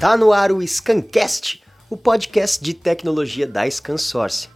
Tá no ar o Scancast, o podcast de tecnologia da Scansource.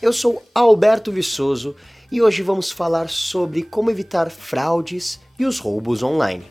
Eu sou Alberto Viçoso e hoje vamos falar sobre como evitar fraudes e os roubos online.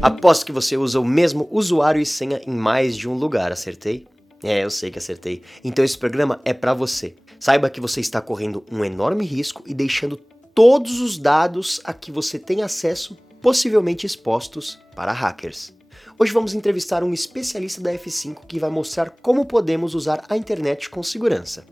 Aposto que você usa o mesmo usuário e senha em mais de um lugar, acertei? É, eu sei que acertei. Então esse programa é para você. Saiba que você está correndo um enorme risco e deixando todos os dados a que você tem acesso possivelmente expostos para hackers. Hoje vamos entrevistar um especialista da F5 que vai mostrar como podemos usar a internet com segurança.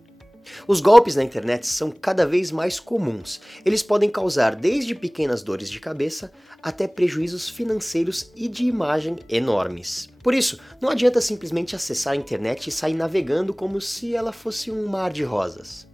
Os golpes na internet são cada vez mais comuns. Eles podem causar desde pequenas dores de cabeça até prejuízos financeiros e de imagem enormes. Por isso, não adianta simplesmente acessar a internet e sair navegando como se ela fosse um mar de rosas.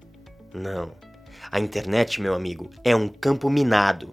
Não. A internet, meu amigo, é um campo minado.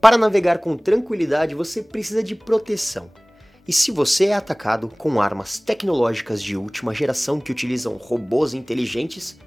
Para navegar com tranquilidade, você precisa de proteção. E se você é atacado com armas tecnológicas de última geração que utilizam robôs inteligentes,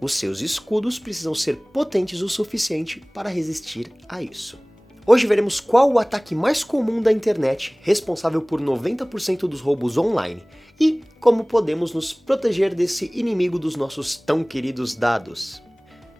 os seus escudos precisam ser potentes o suficiente para resistir a isso. Hoje veremos qual o ataque mais comum da internet, responsável por 90% dos roubos online, e como podemos nos proteger desse inimigo dos nossos tão queridos dados.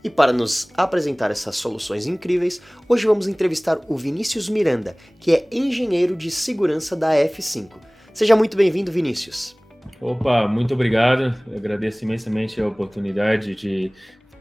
E para nos apresentar essas soluções incríveis, hoje vamos entrevistar o Vinícius Miranda, que é engenheiro de segurança da F5. Seja muito bem-vindo, Vinícius. Opa, muito obrigado. Eu agradeço imensamente a oportunidade de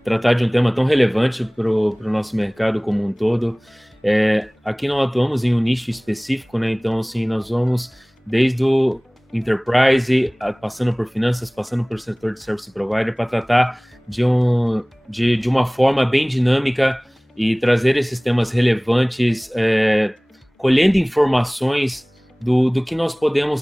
tratar de um tema tão relevante para o nosso mercado como um todo. É, aqui não atuamos em um nicho específico, né? Então, assim, nós vamos desde o enterprise, passando por finanças, passando por setor de service provider, para tratar de, um, de, de uma forma bem dinâmica e trazer esses temas relevantes, é, colhendo informações do, do que nós podemos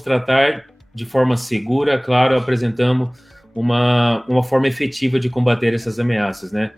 tratar de forma segura, claro, apresentamos uma, uma forma efetiva de combater essas ameaças, né?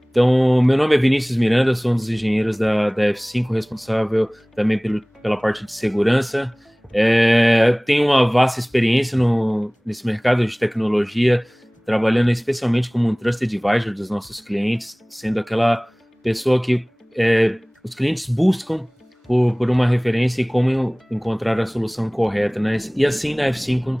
Então, meu nome é Vinícius Miranda, sou um dos engenheiros da, da F5, responsável também pelo, pela parte de segurança. É, tenho uma vasta experiência no, nesse mercado de tecnologia, trabalhando especialmente como um trusted advisor dos nossos clientes, sendo aquela pessoa que é, os clientes buscam por, por uma referência e como encontrar a solução correta, né? E assim na F5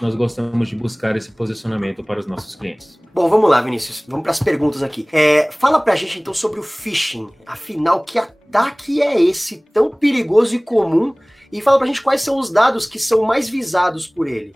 nós gostamos de buscar esse posicionamento para os nossos clientes. Bom, vamos lá, Vinícius. Vamos para as perguntas aqui. É, fala para a gente então sobre o phishing. Afinal, que ataque é esse tão perigoso e comum? E fala para a gente quais são os dados que são mais visados por ele.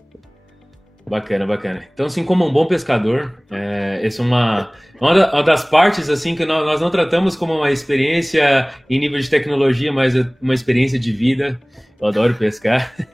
Bacana, bacana. Então, assim, como um bom pescador, é, essa é uma, uma das partes assim que nós não tratamos como uma experiência em nível de tecnologia, mas uma experiência de vida. Eu adoro pescar.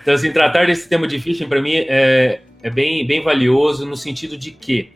então, assim, tratar desse tema de phishing para mim é, é bem, bem valioso no sentido de que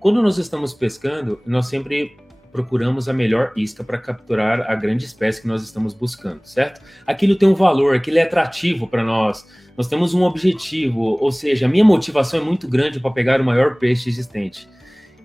quando nós estamos pescando, nós sempre procuramos a melhor isca para capturar a grande espécie que nós estamos buscando, certo? Aquilo tem um valor, aquilo é atrativo para nós. Nós temos um objetivo, ou seja, a minha motivação é muito grande para pegar o maior peixe existente.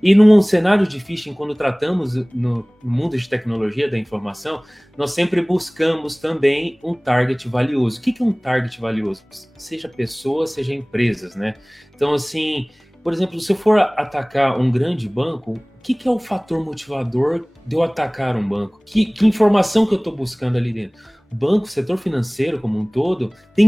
E num cenário de phishing, quando tratamos no mundo de tecnologia da informação, nós sempre buscamos também um target valioso. O que é um target valioso? Seja pessoas, seja empresas, né? Então, assim, por exemplo, se eu for atacar um grande banco, que, que é o fator motivador de eu atacar um banco? Que, que informação que eu estou buscando ali dentro? O banco, o setor financeiro como um todo, tem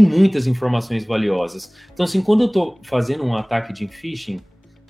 muitas informações valiosas. Então, assim, quando eu estou fazendo um ataque de phishing,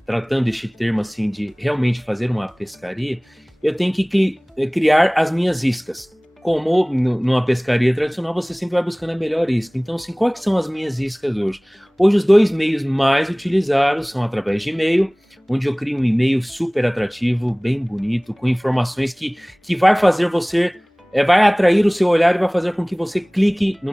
tratando este termo assim de realmente fazer uma pescaria, eu tenho que criar as minhas iscas como numa pescaria tradicional, você sempre vai buscando a melhor isca. Então, assim, quais são as minhas iscas hoje? Hoje, os dois meios mais utilizados são através de e-mail, onde eu crio um e-mail super atrativo, bem bonito, com informações que, que vai fazer você, é, vai atrair o seu olhar e vai fazer com que você clique no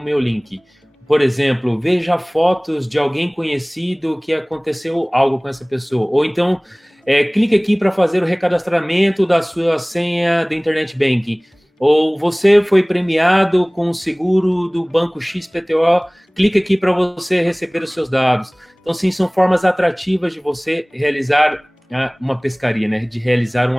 meu link. Por exemplo, veja fotos de alguém conhecido que aconteceu algo com essa pessoa. Ou então, é, clique aqui para fazer o recadastramento da sua senha de internet banking ou você foi premiado com o seguro do banco XPTO, clica aqui para você receber os seus dados. Então, sim, são formas atrativas de você realizar ah, uma pescaria, né? De realizar um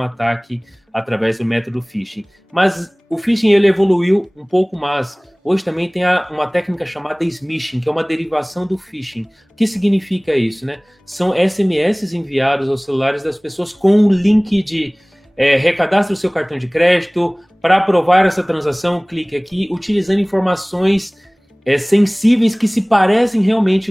ataque através do método phishing. Mas o phishing ele evoluiu um pouco mais. Hoje também tem uma técnica chamada smishing, que é uma derivação do phishing. O que significa isso, né? São SMS enviados aos celulares das pessoas com um link de é, recadastre o seu cartão de crédito, para aprovar essa transação, clique aqui, utilizando informações é, sensíveis que se parecem realmente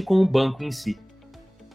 com o banco em si.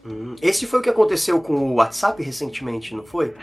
Hum, esse foi o que aconteceu com o WhatsApp recentemente, não foi?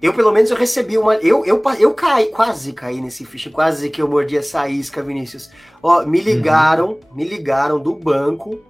Eu, pelo menos, eu recebi uma. Eu, eu, eu caí, quase caí nesse ficha, quase que eu mordi essa isca, Vinícius. Ó, me ligaram, uhum. me ligaram do banco,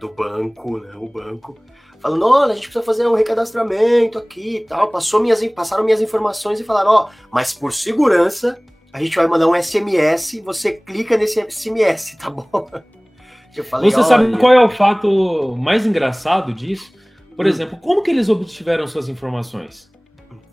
do banco, né? O banco, falando: olha, a gente precisa fazer um recadastramento aqui e tal. Passou minhas, passaram minhas informações e falaram: ó, mas por segurança, a gente vai mandar um SMS, você clica nesse SMS, tá bom? Falei, você sabe qual é o fato mais engraçado disso? Por hum. exemplo, como que eles obtiveram suas informações?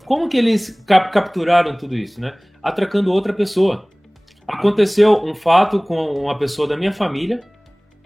Como que eles cap capturaram tudo isso, né? Atracando outra pessoa. Aconteceu um fato com uma pessoa da minha família,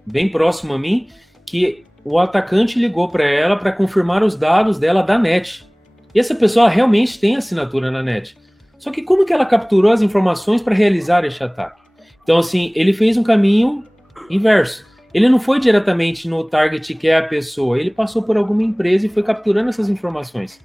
bem próximo a mim, que o atacante ligou para ela para confirmar os dados dela da net. E essa pessoa realmente tem assinatura na net. Só que como que ela capturou as informações para realizar este ataque? Então, assim, ele fez um caminho inverso. Ele não foi diretamente no target que é a pessoa, ele passou por alguma empresa e foi capturando essas informações.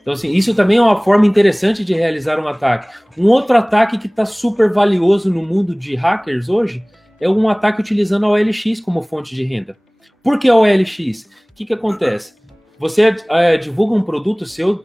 Então, assim, isso também é uma forma interessante de realizar um ataque. Um outro ataque que está super valioso no mundo de hackers hoje é um ataque utilizando a OLX como fonte de renda. Por que OLX? O que, que acontece? Você é, divulga um produto seu,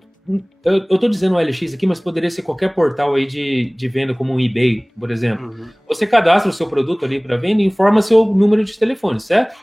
eu, estou dizendo OLX aqui, mas poderia ser qualquer portal aí de, de venda, como um eBay, por exemplo. Uhum. Você cadastra o seu produto ali para venda e informa seu número de telefone, certo?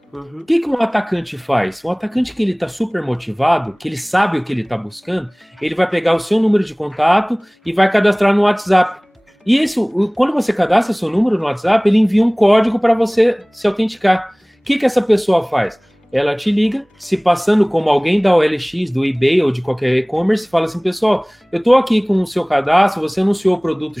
Uhum. O que, que um atacante faz? Um atacante que ele está super motivado, que ele sabe o que ele está buscando, ele vai pegar o seu número de contato e vai cadastrar no WhatsApp. E isso, quando você cadastra seu número no WhatsApp, ele envia um código para você se autenticar. Que, que essa pessoa faz? Ela te liga, se passando como alguém da OLX, do eBay ou de qualquer e-commerce, fala assim, pessoal, eu estou aqui com o seu cadastro, você anunciou o produto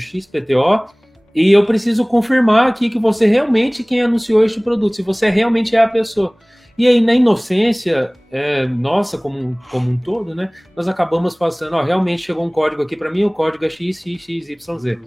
XPTO, e eu preciso confirmar aqui que você realmente quem anunciou este produto, se você realmente é a pessoa. E aí, na inocência é, nossa, como um, como um todo, né, nós acabamos passando, ó, realmente chegou um código aqui para mim, o código é XXXYZ.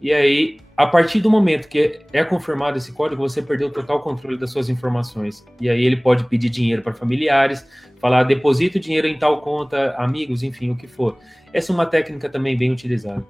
E aí, a partir do momento que é confirmado esse código, você perdeu o total controle das suas informações. E aí ele pode pedir dinheiro para familiares, falar deposita o dinheiro em tal conta, amigos, enfim, o que for. Essa é uma técnica também bem utilizada.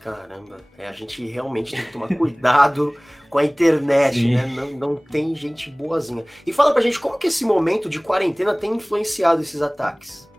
Caramba, é, a gente realmente tem que tomar cuidado com a internet, Sim. né? Não, não tem gente boazinha. E fala pra gente como que esse momento de quarentena tem influenciado esses ataques.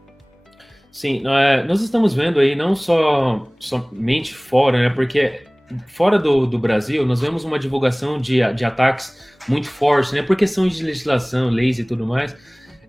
Sim, nós estamos vendo aí não só somente fora, né? Porque fora do, do Brasil nós vemos uma divulgação de, de ataques muito forte, né? Por questões de legislação, leis e tudo mais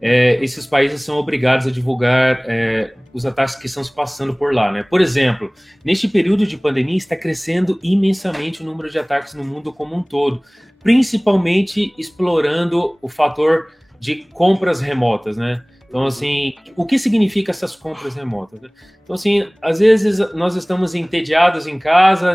é, esses países são obrigados a divulgar é, os ataques que estão se passando por lá. Né? Por exemplo, neste período de pandemia está crescendo imensamente o número de ataques no mundo como um todo, principalmente explorando o fator de compras remotas, né? Então, assim, o que significa essas compras remotas? Né? Então, assim, às vezes nós estamos entediados em casa,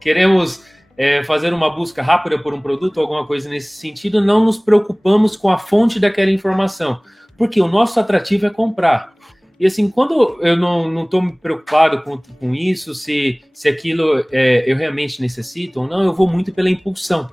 queremos é, fazer uma busca rápida por um produto, alguma coisa nesse sentido, não nos preocupamos com a fonte daquela informação, porque o nosso atrativo é comprar. E assim, quando eu não estou me preocupado com, com isso, se, se aquilo é, eu realmente necessito ou não, eu vou muito pela impulsão.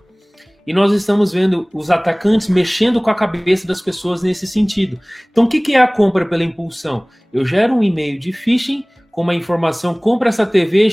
E nós estamos vendo os atacantes mexendo com a cabeça das pessoas nesse sentido. Então, o que, é a compra pela impulsão? Eu gero um e-mail de phishing com uma informação: compra essa TV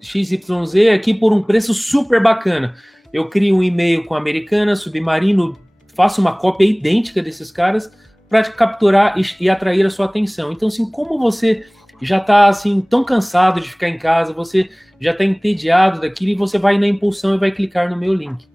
XYZ aqui por um preço super bacana. Eu crio um e-mail com a Americana, Submarino, faço uma cópia idêntica desses caras para capturar e, e, atrair a sua atenção. Então, assim, como você já está assim tão cansado de ficar em casa, você já está entediado daquilo e você vai na impulsão e vai clicar no meu link.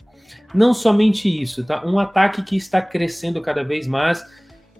Não somente isso, tá? Um ataque que está crescendo cada vez mais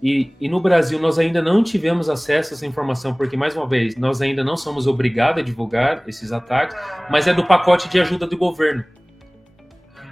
e, e, no Brasil nós ainda não tivemos acesso a essa informação, porque, mais uma vez, nós ainda não somos obrigados a divulgar esses ataques, mas é do pacote de ajuda do governo.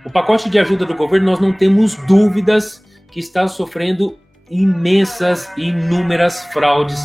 O pacote de ajuda do governo, nós não temos dúvidas que está sofrendo imensas inúmeras fraudes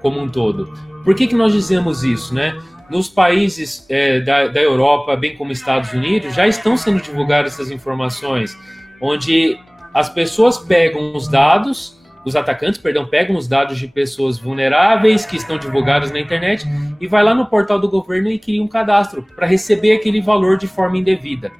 como um todo. Por que, que nós dizemos isso, né? Nos países é, da, da Europa, bem como Estados Unidos, já estão sendo divulgadas essas informações, onde as pessoas pegam os dados os atacantes, perdão, pegam os dados de pessoas vulneráveis que estão divulgadas na internet e vai lá no portal do governo e cria um cadastro para receber aquele valor de forma indevida.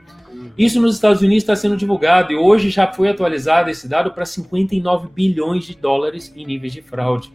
Isso nos Estados Unidos está sendo divulgado e hoje já foi atualizado esse dado para 59 bilhões de dólares em níveis de fraude.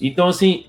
Então, assim,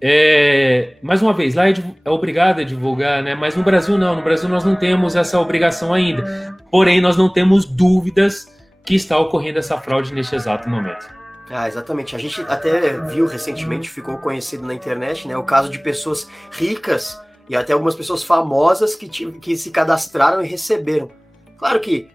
é, mais uma vez, lá é, é obrigado a divulgar, né? Mas no Brasil não, no Brasil nós não temos essa obrigação ainda. Porém, nós não temos dúvidas que está ocorrendo essa fraude neste exato momento. Ah, exatamente. A gente até viu recentemente, ficou conhecido na internet, né, o caso de pessoas ricas e até algumas pessoas famosas que, que se cadastraram e receberam. Claro que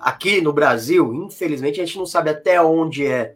aqui no Brasil, infelizmente, a gente não sabe até onde é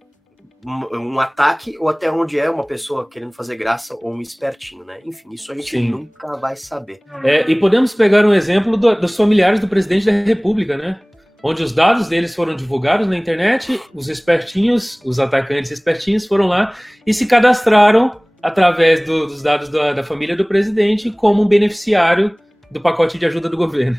um, um, ataque ou até onde é uma pessoa querendo fazer graça ou um espertinho, né? Enfim, isso a gente Sim. nunca vai saber. É, e podemos pegar um exemplo do, dos familiares do presidente da República, né? Onde os dados deles foram divulgados na internet, os espertinhos, os atacantes espertinhos foram lá e se cadastraram através do, dos dados da, da família do presidente como um beneficiário do pacote de ajuda do governo.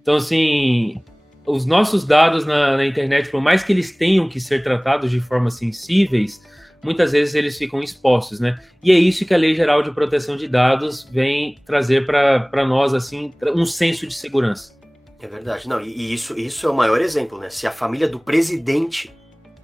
Então, assim, os nossos dados na, na, internet, por mais que eles tenham que ser tratados de forma sensíveis, muitas vezes eles ficam expostos, né? E é isso que a Lei Geral de Proteção de Dados vem trazer para nós, assim, um senso de segurança. É verdade. Não, e isso, isso é o maior exemplo, né? Se a família do presidente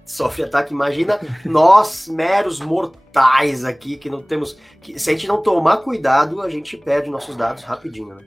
sofre ataque, imagina nós, meros mortais aqui, que não temos. Que, se a gente não tomar cuidado, a gente perde nossos dados rapidinho, né?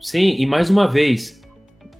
Sim, e mais uma vez,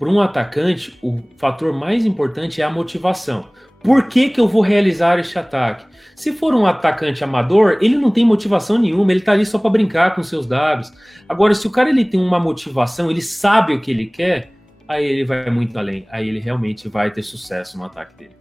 para um atacante, o fator mais importante é a motivação. Por que, que eu vou realizar este ataque? Se for um atacante amador, ele não tem motivação nenhuma, ele está ali só para brincar com seus dados. Agora, se o cara ele tem uma motivação, ele sabe o que ele quer, aí ele vai muito além. Aí ele realmente vai ter sucesso no ataque dele.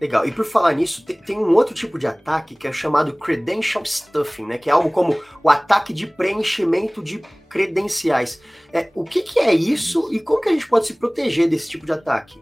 Legal. E por falar nisso, tem, tem, um outro tipo de ataque que é chamado credential stuffing, né? Que é algo como o ataque de preenchimento de credenciais. É, o que, que é isso e como que a gente pode se proteger desse tipo de ataque?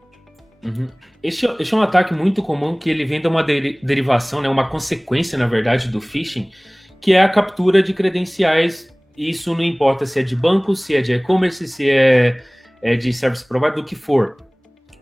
Uhum. Esse, esse, é um ataque muito comum que ele vem de uma derivação, né, uma consequência, na verdade, do phishing, que é a captura de credenciais. Isso não importa se é de banco, se é de e-commerce, se é, é de service provider, do que for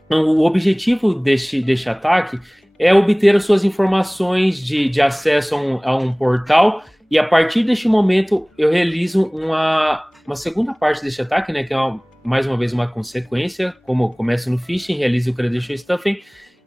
então, o objetivo deste, deste ataque é obter as suas informações de, de acesso a um, a um portal e a partir deste momento eu realizo uma, uma segunda parte deste ataque, né, que é uma, mais uma vez uma consequência, como começa no phishing, realizo o credential stuffing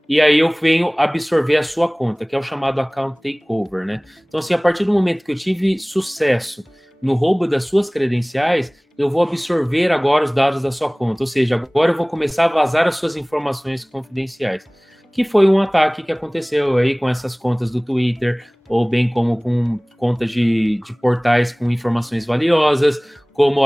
e aí eu venho absorver a sua conta, que é o chamado account takeover, né? Então assim, a partir do momento que eu tive sucesso no roubo das suas credenciais, eu vou absorver agora os dados da sua conta, ou seja, agora eu vou começar a vazar as suas informações confidenciais. Que foi um ataque que aconteceu aí com essas contas do Twitter, ou bem como com contas de, de portais com informações valiosas, como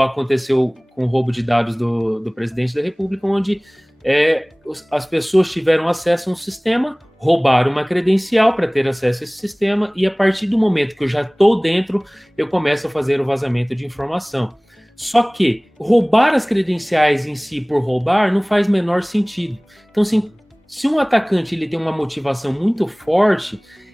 aconteceu com o roubo de dados do, do presidente da República, onde é, as pessoas tiveram acesso a um sistema, roubaram uma credencial para ter acesso a esse sistema, e a partir do momento que eu já estou dentro, eu começo a fazer o vazamento de informação. Só que roubar as credenciais em si por roubar não faz menor sentido. Então, assim, se um atacante ele tem uma motivação muito forte,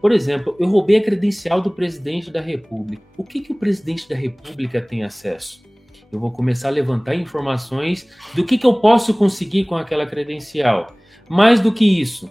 por exemplo, eu roubei a credencial do presidente da República. O que, que o presidente da República tem acesso? Eu vou começar a levantar informações do que, que eu posso conseguir com aquela credencial. Mais do que isso,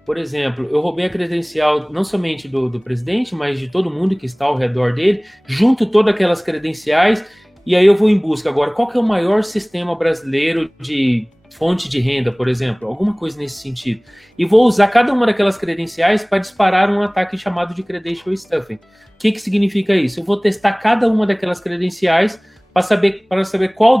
por exemplo, eu roubei a credencial não somente do, do presidente, mas de todo mundo que está ao redor dele, junto todas aquelas credenciais e aí eu vou em busca agora, qual que é o maior sistema brasileiro de fonte de renda, por exemplo, alguma coisa nesse sentido. E vou usar cada uma daquelas credenciais para disparar um ataque chamado de credential stuffing. O que, que significa isso? Eu vou testar cada uma daquelas credenciais para saber, para saber qual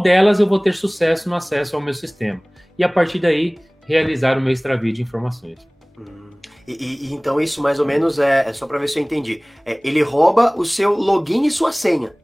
delas eu vou ter sucesso no acesso ao meu sistema. E a partir daí, realizar o meu extravio de informações. Hum. E, e, então isso mais ou menos é, é só para ver se eu entendi. É, ele rouba o seu login e sua senha.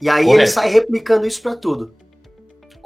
E aí Correto. ele sai replicando isso para tudo.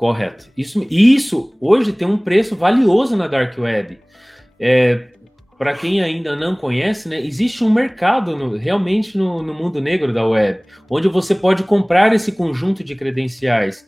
Correto. Isso, isso hoje tem um preço valioso na Dark Web. É, para quem ainda não conhece, né, existe um mercado no, realmente no, no, mundo negro da web, onde você pode comprar esse conjunto de credenciais,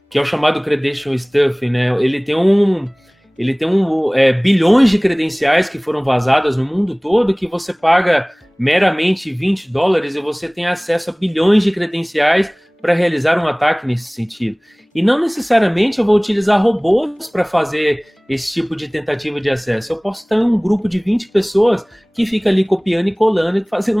que é o chamado credential stuffing, né? Ele tem um, ele tem um, é, bilhões de credenciais que foram vazadas no mundo todo que você paga meramente 20 dólares e você tem acesso a bilhões de credenciais para realizar um ataque nesse sentido. E não necessariamente eu vou utilizar robôs para fazer esse tipo de tentativa de acesso. Eu posso ter um grupo de 20 pessoas que fica ali copiando e colando e fazendo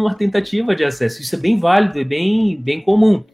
uma tentativa de acesso. Isso é bem válido e bem, bem comum.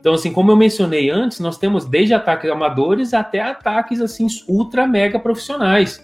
Então, assim, como eu mencionei antes, nós temos desde ataques amadores até ataques assim ultra mega profissionais,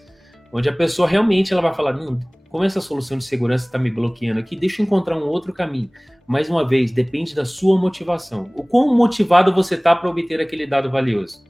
onde a pessoa realmente ela vai falar, não, como essa solução de segurança está me bloqueando aqui, deixa eu encontrar um outro caminho. Mais uma vez, depende da sua motivação. O quão motivado você está para obter aquele dado valioso.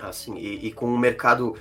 Assim, e, e com o mercado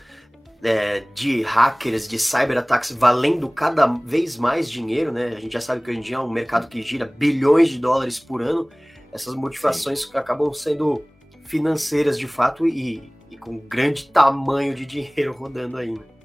é, de hackers, de cyberataques valendo cada vez mais dinheiro, né? A gente já sabe que hoje em dia é um mercado que gira bilhões de dólares por ano. Essas motivações Sim. acabam sendo financeiras de fato e, e, com grande tamanho de dinheiro rodando ainda.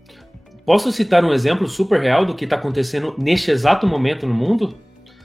Posso citar um exemplo super real do que está acontecendo neste exato momento no mundo?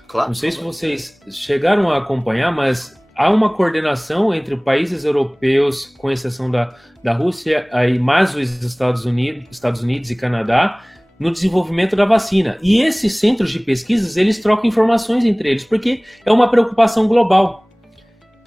Claro. Não sei se vocês chegaram a acompanhar, mas há uma coordenação entre países europeus, com exceção da, da Rússia, aí mais os Estados Unidos, Estados Unidos e Canadá, no desenvolvimento da vacina. E esses centros de pesquisas, eles trocam informações entre eles, porque é uma preocupação global.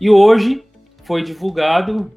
E hoje foi divulgado,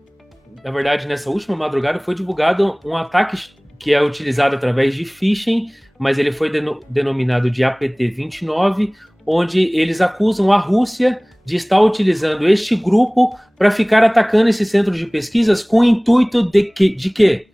na verdade, nessa última madrugada, foi divulgado um ataque que é utilizado através de phishing, mas ele foi denominado de APT-29, onde eles acusam a Rússia de estar utilizando este grupo para ficar atacando esse centro de pesquisas com o intuito de que, de quê?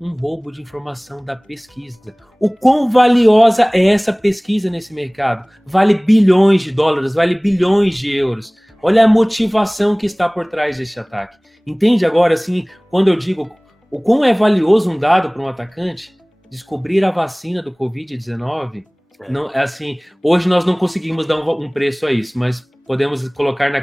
Um roubo de informação da pesquisa. O quão valiosa é essa pesquisa nesse mercado? Vale bilhões de dólares, vale bilhões de euros. Olha a motivação que está por trás deste ataque. Entende agora, assim, quando eu digo o quão é valioso um dado para um atacante? Descobrir a vacina do Covid-19 é. Não, é assim, hoje nós não conseguimos dar um, um, preço a isso, mas podemos colocar na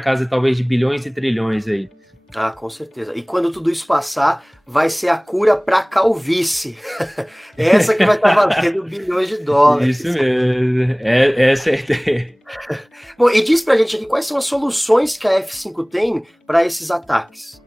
casa talvez de bilhões e trilhões aí. Ah, com certeza. E quando tudo isso passar, vai ser a cura para calvície. essa que vai estar valendo bilhões de dólares. Isso mesmo. É, essa é a ideia. Bom, e diz pra gente aqui quais são as soluções que a F5 tem para esses ataques.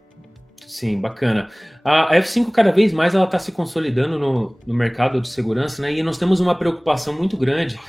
Sim, bacana. A F5 cada vez mais ela está se consolidando no, no mercado de segurança, né? E nós temos uma preocupação muito grande.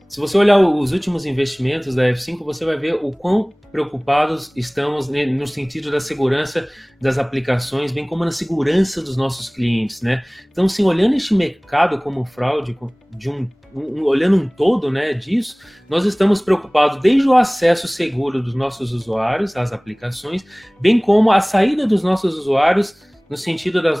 Se você olhar os últimos investimentos da F5, você vai ver o quão preocupados estamos no sentido da segurança das aplicações, bem como na segurança dos nossos clientes, né? Então, sim, olhando este mercado como fraude, de um, um, olhando um todo, né, disso, nós estamos preocupados desde o acesso seguro dos nossos usuários às aplicações, bem como a saída dos nossos usuários no sentido das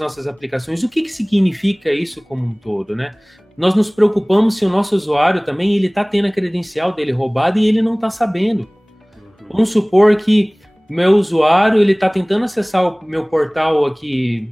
nossas aplicações. O que, que significa isso como um todo, né? Nós nos preocupamos se o nosso usuário também ele está tendo a credencial dele roubada e ele não está sabendo. Vamos supor que meu usuário ele está tentando acessar o meu portal aqui,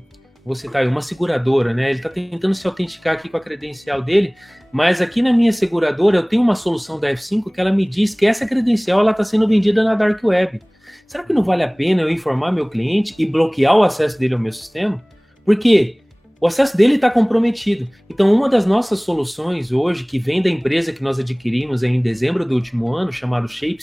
vou citar aí, uma seguradora, né? Ele está tentando se autenticar aqui com a credencial dele, mas aqui na minha seguradora eu tenho uma solução da F5 que ela me diz que essa credencial ela está sendo vendida na dark web. Será que não vale a pena eu informar meu cliente e bloquear o acesso dele ao meu sistema? Porque o acesso dele está comprometido. Então, uma das nossas soluções hoje, que vem da empresa que nós adquirimos em dezembro do último ano, chamado Shape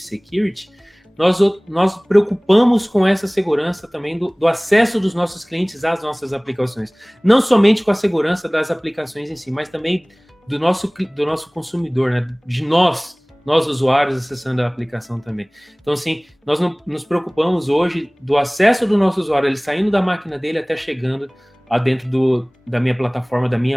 Security, nós, nós preocupamos com essa segurança também do, do, acesso dos nossos clientes às nossas aplicações. Não somente com a segurança das aplicações em si, mas também do nosso, do nosso consumidor, né? de nós, nós usuários acessando a aplicação também. Então, assim, nós não, nos preocupamos hoje do acesso do nosso usuário, ele saindo da máquina dele até chegando a dentro do, da minha plataforma, da minha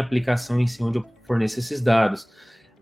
aplicação em si, onde eu forneço esses dados.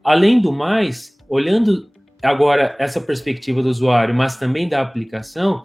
Além do mais, olhando agora essa perspectiva do usuário, mas também da aplicação,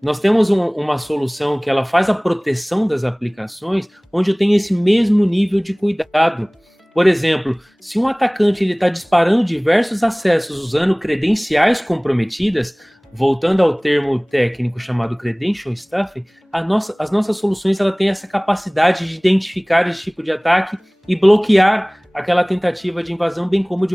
nós temos um, uma solução que ela faz a proteção das aplicações, onde eu tenho esse mesmo nível de cuidado. Por exemplo, se um atacante está disparando diversos acessos usando credenciais comprometidas, voltando ao termo técnico chamado credential stuffing, nossa, as nossas soluções ela tem essa capacidade de identificar esse tipo de ataque e bloquear aquela tentativa de invasão, bem como de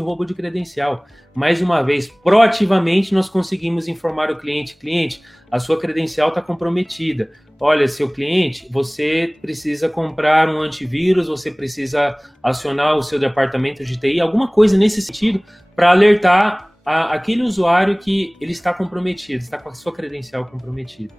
roubo de credencial. Mais uma vez, proativamente nós conseguimos informar o cliente: cliente, a sua credencial está comprometida. Olha, seu cliente, você precisa comprar um antivírus, você precisa acionar o seu departamento de TI, alguma coisa nesse sentido, para alertar a, aquele usuário que ele está comprometido, está com a sua credencial comprometida.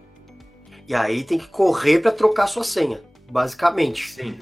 E aí tem que correr para trocar sua senha, basicamente. Sim.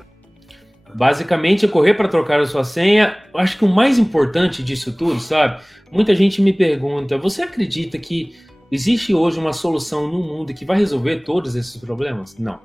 Basicamente é correr para trocar a sua senha. Acho que o mais importante disso tudo, sabe? Muita gente me pergunta: você acredita que existe hoje uma solução no mundo que vai resolver todos esses problemas? Não.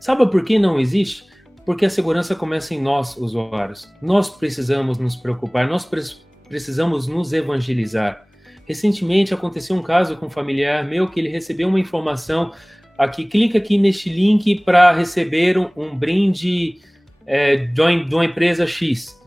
Sabe por que não existe? Porque a segurança começa em nós, usuários. Nós precisamos nos preocupar, nós pre precisamos nos evangelizar. Recentemente aconteceu um caso com um familiar meu que ele recebeu uma informação aqui, clica aqui neste link para receber um, um brinde é, de, uma, de uma empresa X.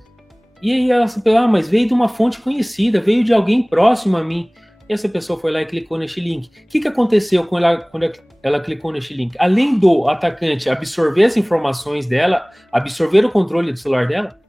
E aí ela se ah, mas veio de uma fonte conhecida, veio de alguém próximo a mim. E essa pessoa foi lá e clicou neste link. O que, que aconteceu quando ela, quando ela clicou neste link? Além do atacante absorver as informações dela, absorver o controle do celular dela,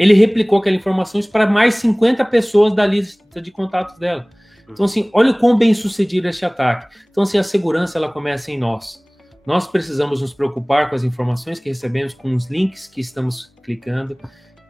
ele replicou aquelas informações para mais 50 pessoas da lista de contatos dela. Então, assim, olha o quão bem sucedido este ataque. Então, assim, a segurança ela começa em nós. Nós precisamos nos preocupar com as informações que recebemos, com os links que estamos clicando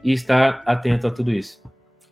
e estar atento a tudo isso.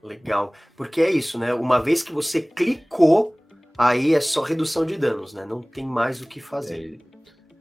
Legal. Porque é isso, né? Uma vez que você clicou, aí é só redução de danos, né? Não tem mais o que fazer.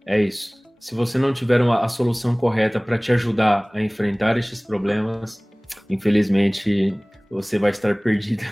É, é isso. Se você não tiver uma, a solução correta para te ajudar a enfrentar estes problemas, infelizmente você vai estar perdido.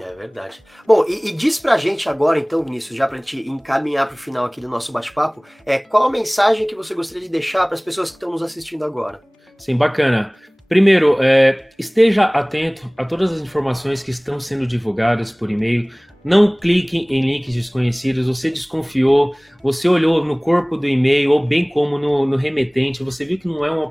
É verdade. Bom, e, e, diz pra gente agora, então, Vinícius, já pra gente encaminhar pro final aqui do nosso bate-papo, é, qual a mensagem que você gostaria de deixar para as pessoas que estão nos assistindo agora? Sim, bacana. Primeiro, é, esteja atento a todas as informações que estão sendo divulgadas por e-mail. Não clique em links desconhecidos. Você desconfiou, você olhou no corpo do e-mail ou bem como no, no, remetente, você viu que não é uma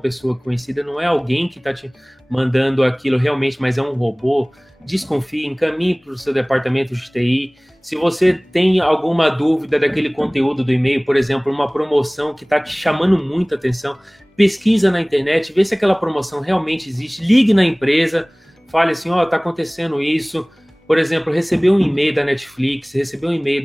pessoa conhecida, não é alguém que está te mandando aquilo realmente, mas é um robô. Desconfie, encaminhe para o seu departamento de TI. Se você tem alguma dúvida daquele conteúdo do e-mail, por exemplo, uma promoção que está te chamando muita atenção, pesquisa na internet, vê se aquela promoção realmente existe, ligue na empresa, fale assim, ó, oh, tá acontecendo isso. Por exemplo, recebeu um e-mail da Netflix, recebeu um e-mail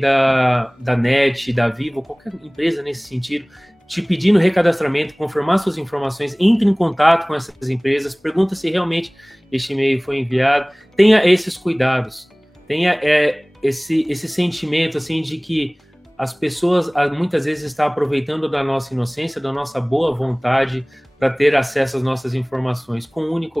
da, da NET, da Vivo, qualquer empresa nesse sentido, te pedindo recadastramento, confirmar suas informações, entre em contato com essas empresas, pergunta se realmente este e-mail foi enviado. Tenha esses cuidados, tenha é, esse, esse sentimento assim de que as pessoas muitas vezes estão aproveitando da nossa inocência, da nossa boa vontade para ter acesso às nossas informações com um único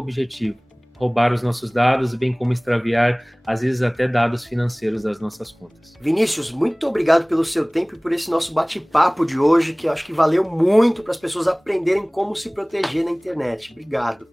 objetivo: roubar os nossos dados, bem como extraviar, às vezes até dados financeiros das nossas contas. Vinícius, muito obrigado pelo seu tempo e por esse nosso bate-papo de hoje, que eu acho que valeu muito para as pessoas aprenderem como se proteger na internet. Obrigado.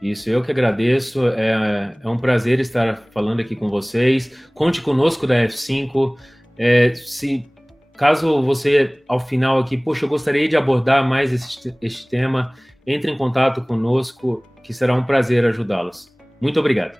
Isso, eu que agradeço. É, é um prazer estar falando aqui com vocês. Conte conosco da F5. É, se Caso você, ao final aqui, poxa, eu gostaria de abordar mais esse, este tema, entre em contato conosco, que será um prazer ajudá-los. Muito obrigado.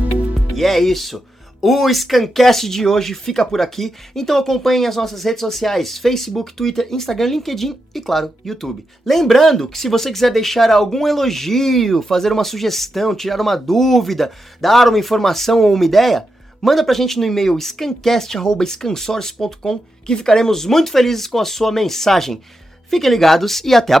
E é isso. O Scancast de hoje fica por aqui, então acompanhem as nossas redes sociais, Facebook, Twitter, Instagram, LinkedIn e, claro, YouTube. Lembrando que se você quiser deixar algum elogio, fazer uma sugestão, tirar uma dúvida, dar uma informação ou uma ideia, manda pra gente no e-mail scancast.scansource.com que ficaremos muito felizes com a sua mensagem. Fiquem ligados e até a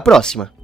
próxima!